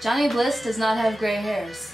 Johnny Bliss does not have gray hairs.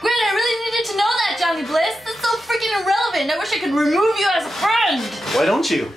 Granted, I really needed to know that, Johnny Bliss. That's so freaking irrelevant. I wish I could remove you as a friend. Why don't you?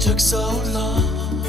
Took so long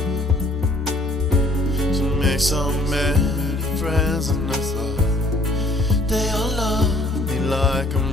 to make so many friends, and I thought they all love me like I'm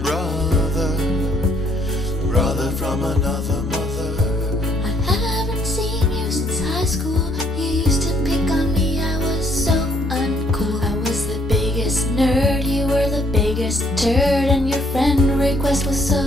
and your friend request was so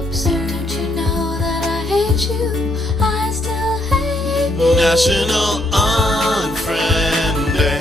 absurd. Don't you know that I hate you? I still hate you. National Unfriend Day.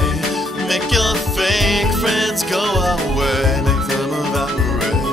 Make your fake friends go away. Make them evaporate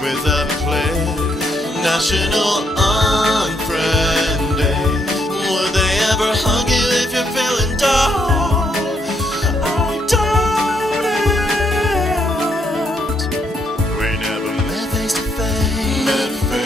with a click. National Unfriend Day. Would they ever hug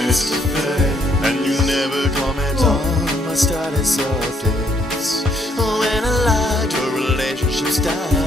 And you never comment on my status updates. When I lied your relationship status,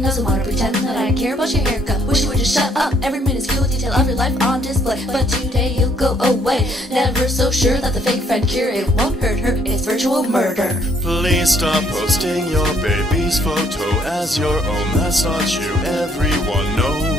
Doesn't want to pretend that I care about your haircut. Wish you would just shut up. Every minuscule detail of your life on display. But today you'll go away. Never so sure that the fake friend cure it won't hurt her. It's virtual murder. Please stop posting your baby's photo as your own. That's not you, everyone knows.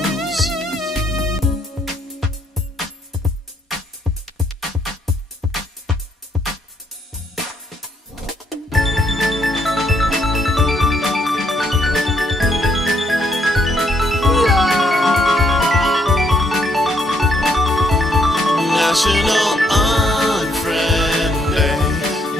National.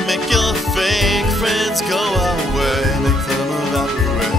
Make your fake friends go away. Make them evaporate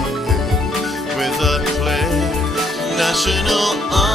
with a click. National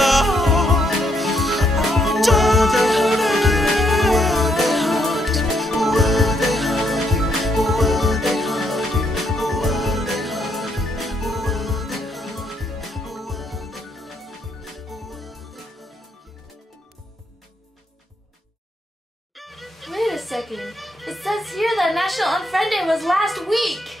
second. It says here that National Unfriend Day was last week.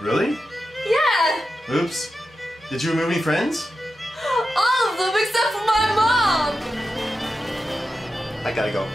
Really? Yeah, Oops. Did you remove any friends? all of them except for my mom. I gotta go.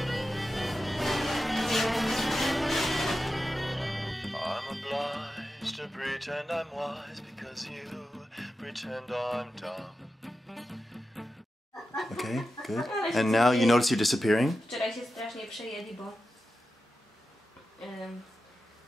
I'm obliged to pretend I'm wise because you pretend I'm dumb. Okay, good. And now you notice you're disappearing? Wczoraj się strasznie przejęli, bo um,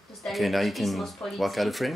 dostali Okay, now you can policji, walk out of frame.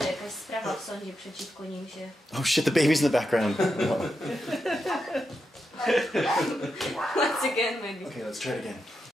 że jakaś sprawa w sądzie przeciwko nim się... Oh shit, the baby's in the background. Once again, maybe. okay, let's try it again.